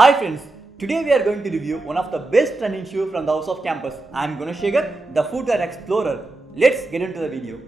Hi friends, today we are going to review one of the best running shoe from the house of campus. I am Gunashekhar, the Footwear Explorer. Let's get into the video.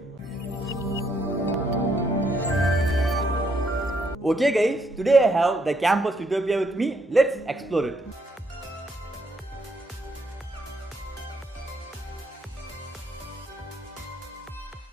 Okay guys, today I have the Campus Utopia with me. Let's explore it.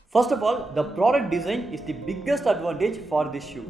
First of all, the product design is the biggest advantage for this shoe.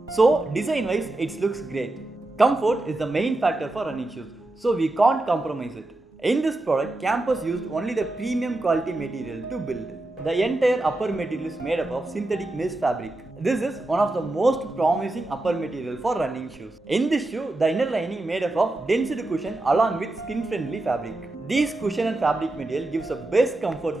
So, design wise, it looks great. Comfort is the main factor for running shoes, so we can't compromise it. In this product, Campus used only the premium quality material to build. The entire upper material is made up of synthetic mesh fabric. This is one of the most promising upper material for running shoes. In this shoe, the inner lining made up of density cushion along with skin friendly fabric. These cushion and fabric material gives the best comfort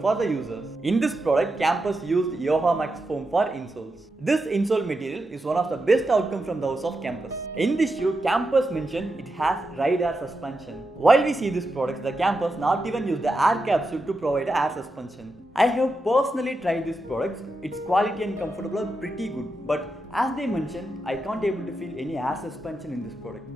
for the users. In this product, Campus used Yoha Max foam for insoles. This insole material is one of the best outcome from the house of Campus. In this shoe, Campus mentioned it has ride air suspension. While we see this product, the Campus not even use the air capsule to provide air suspension. I have personally tried these products. Its quality and comfortable are pretty good, but as they mentioned, I can't able to feel any air suspension in this product.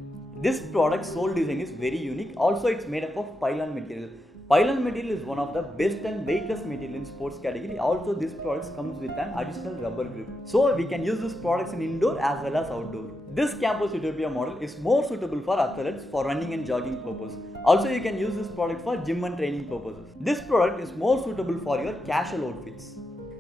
This product sole design is very unique. Also, it's made up of phylon material. Phylon material is one of the best and weightless material in sports category. Also, this product comes with an additional rubber grip. So, we can use this products in indoor as well as outdoor. This Campus Utopia model is more suitable for athletes for running and jogging purpose. Also, you can use this product for gym and training purposes. This product is more suitable for your casual outfits.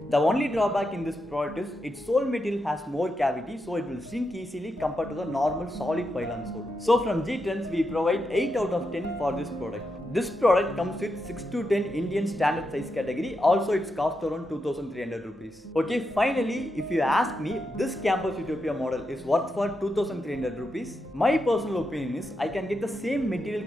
The only drawback in this product is its sole material has more cavity so it will shrink easily compared to the normal solid phylon sole. So from GTrendz we provide 8 out of 10 for this product. This product comes with 6 to 10 Indian standard size category also it's cost around 2300 rupees. Okay finally if you ask me this Campus Utopia model is worth for 2300 rupees. My personal opinion is I can get the same material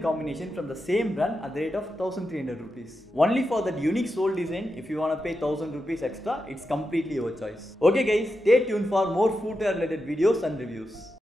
combination from the same brand at the rate of 1300 rupees. Only for that unique sole design if you want to pay 1000 rupees extra it's completely your choice. Okay guys, stay tuned for more footwear related videos and reviews.